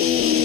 Eee.